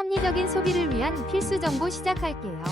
합리적인 소비를 위한 필수 정보 시작할게요.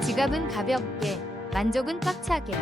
지갑은 가볍게, 만족은 꽉차게,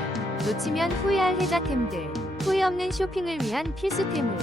놓치면 후회할 혜자템들, 후회 없는 쇼핑을 위한 필수템을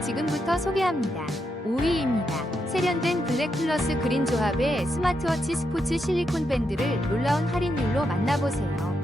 지금부터 소개합니다. 5위입니다. 세련된 블랙 플러스 그린 조합의 스마트워치 스포츠 실리콘 밴드를 놀라운 할인율로 만나보세요.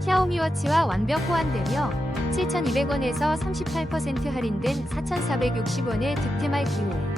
샤오미워치와 완벽 호환되며 7,200원에서 38% 할인된 4,460원의 득템할 기회.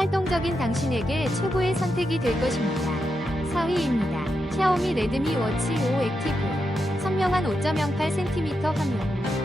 활동적인 당신에게 최고의 선택이 될 것입니다. 4위입니다. 샤오미 레드미 워치 5 액티브. 선명한 5.08cm 화면.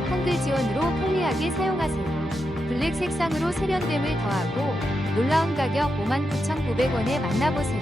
한글 지원으로 편리하게 사용하세요. 블랙 색상으로 세련됨을 더하고 놀라운 가격 59,900원에 만나보세요.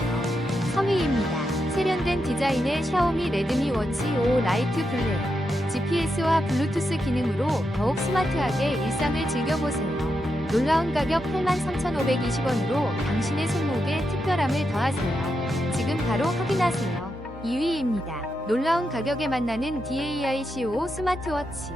3위입니다. 세련된 디자인의 샤오미 레드미 워치 5 라이트 블랙. GPS와 블루투스 기능으로 더욱 스마트하게 일상을 즐겨보세요. 놀라운 가격 83,520원으로 당신의 손목에 특별함을 더하세요. 지금 바로 확인하세요. 2위입니다. 놀라운 가격에 만나는 DAI-C5 스마트워치.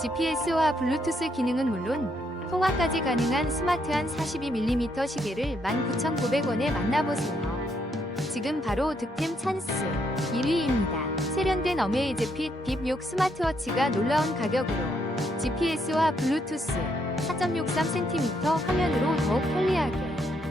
GPS와 블루투스 기능은 물론 통화까지 가능한 스마트한 42mm 시계를 19,900원에 만나보세요. 지금 바로 득템 찬스 1위입니다. 세련된 어메이즈 핏 빕6 스마트워치가 놀라운 가격으로 GPS와 블루투스 4.63cm 화면으로 더욱 편리하게.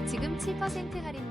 지금 7% 할인된 11...